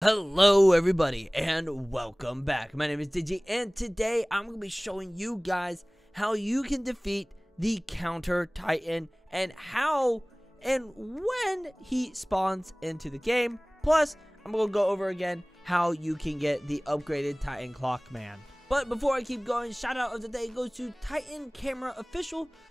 Hello everybody and welcome back. My name is Digi and today I'm going to be showing you guys how you can defeat the counter titan and how and when he spawns into the game. Plus, I'm going to go over again how you can get the upgraded titan clock man. But before I keep going, shout out of the day goes to Titan Camera Official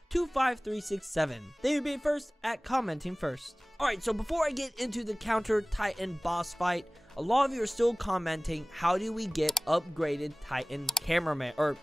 25367. They would be first at commenting first. Alright, so before I get into the counter Titan boss fight, a lot of you are still commenting how do we get upgraded Titan cameraman or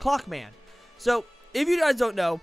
clockman. So if you guys don't know,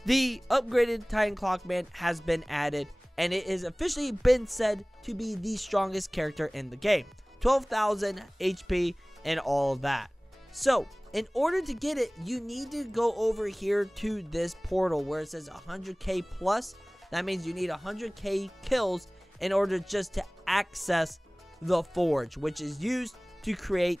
the upgraded Titan clockman has been added and it has officially been said to be the strongest character in the game. 12,000 HP and all of that. So, in order to get it, you need to go over here to this portal where it says 100k plus. That means you need 100k kills in order just to access the Forge, which is used to create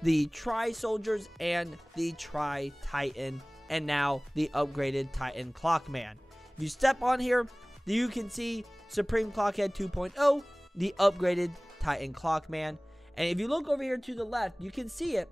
the Tri Soldiers and the Tri Titan, and now the upgraded Titan Clockman. If you step on here, you can see Supreme Clockhead 2.0, the upgraded Titan Clockman. And if you look over here to the left, you can see it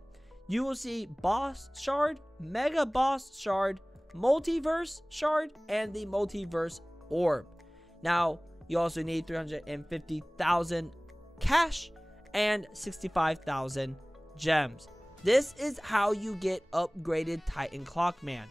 you will see Boss Shard, Mega Boss Shard, Multiverse Shard, and the Multiverse Orb. Now, you also need 350,000 cash and 65,000 gems. This is how you get upgraded Titan Clockman.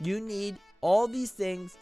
You need all these things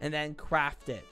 and then craft it.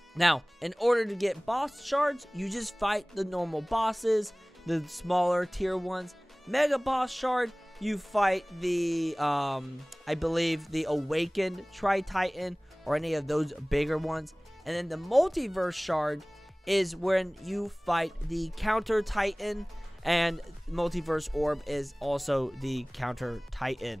Now, in order to get boss shards, you just fight the normal bosses, the smaller tier ones, Mega Boss Shard, you fight the, um, I believe, the Awakened Tri-Titan or any of those bigger ones. And then the Multiverse Shard is when you fight the Counter Titan and Multiverse Orb is also the Counter Titan.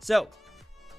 So,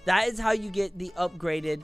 that is how you get the upgraded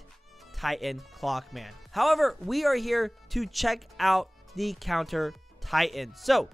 Titan Clockman. However, we are here to check out the Counter Titan. So,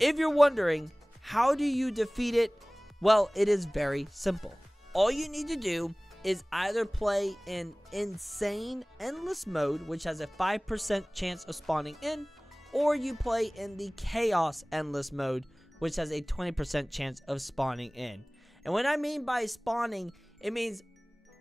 if you're wondering, how do you defeat it? Well, it is very simple. All you need to do is either play in Insane Endless Mode, which has a 5% chance of spawning in, or you play in the Chaos Endless Mode, which has a 20% chance of spawning in. And what I mean by spawning, it means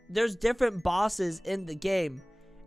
there's different bosses in the game,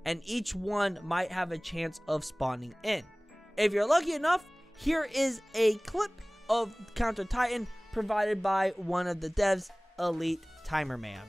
and each one might have a chance of spawning in. If you're lucky enough, here is a clip of Counter Titan provided by one of the devs, Elite Timer Man.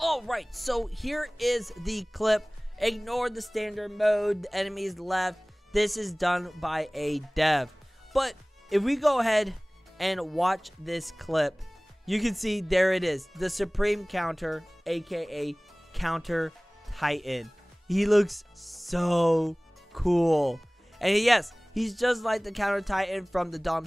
Alright, so here is the clip. Ignore the standard mode, the enemies left. This is done by a dev. But if we go ahead and watch this clip, you can see there it is. The Supreme Counter, aka Counter Titan. He looks so cool. And yes, He's just like the Counter Titan from the Dom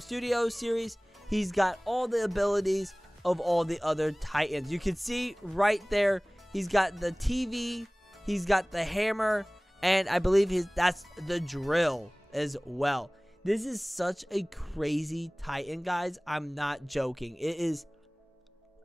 Studio series. He's got all the abilities of all the other Titans. You can see right there, he's got the TV, he's got the hammer, and I believe his that's the drill as well. This is such a crazy Titan, guys. I'm not joking. It is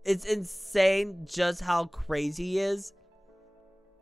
it's insane just how crazy he is.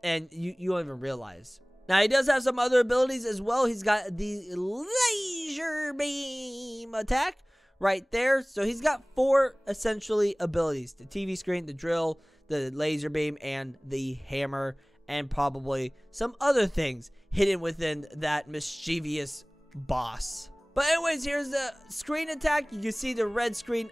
And you, you don't even realize. Now, he does have some other abilities as well. He's got the laser beam attack right there. So he's got four essentially abilities. The TV screen, the drill, the laser beam, and the hammer. And probably some other things hidden within that mischievous boss. But anyways, here's the screen attack. You can see the red screen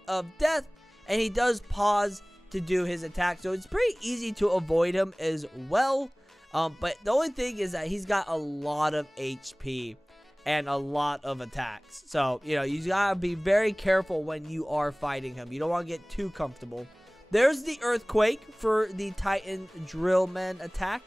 of death. And he does pause to do his attack. So it's pretty easy to avoid him as well. Um, but the only thing is that he's got a lot of HP and a lot of attacks. So, you know, you gotta be very careful when you are fighting him. You don't want to get too comfortable. There's the Earthquake for the Titan Drillman attack.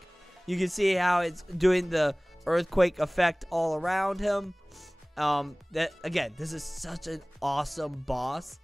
You can see how it's doing the Earthquake effect all around him. Um, that Again, this is such an awesome boss.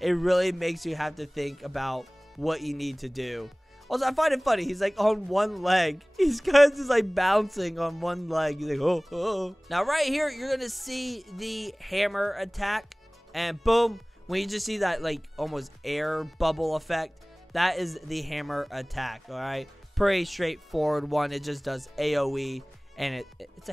It really makes you have to think about what you need to do. Also, I find it funny. He's like on one leg. He's kind of just like bouncing on one leg. He's like, oh, oh. Now, right here, you're going to see the hammer attack. And boom, when you just see that like almost air bubble effect, that is the hammer attack. All right. Pretty straightforward one. It just does AoE. And it, it's a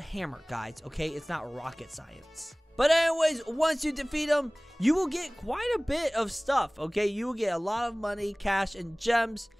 hammer, guys. Okay. It's not rocket science. But anyways, once you defeat him, you will get quite a bit of stuff, okay? You will get a lot of money, cash, and gems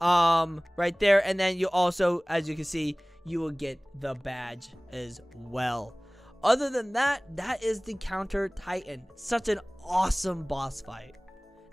um, right there. And then you also, as you can see, you will get the badge as well. Other than that, that is the Counter Titan. Such an awesome boss fight.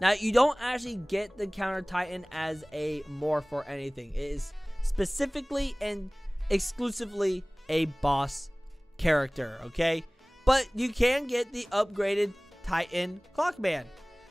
Now, you don't actually get the Counter Titan as a morph or anything. It is specifically and exclusively a boss character, okay? But you can get the upgraded Titan Clockman.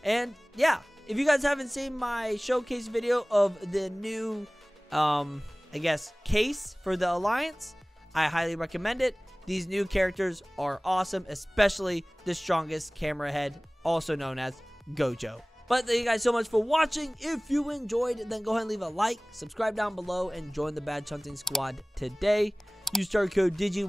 And yeah, if you guys haven't seen my showcase video of the new, um, I guess, case for the Alliance, I highly recommend it. These new characters are awesome, especially the strongest camera head, also known as Gojo. But thank you guys so much for watching. If you enjoyed, then go ahead and leave a like, subscribe down below, and join the Badge Hunting Squad today. Use star code DIGI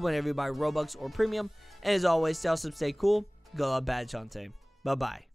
whenever you buy Robux or Premium. And as always, stay awesome, stay cool. Go love badge hunting. Bye-bye.